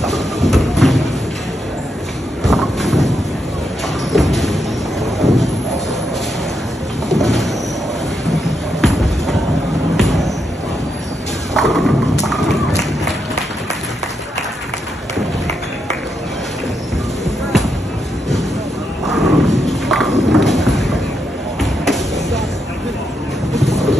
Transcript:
また。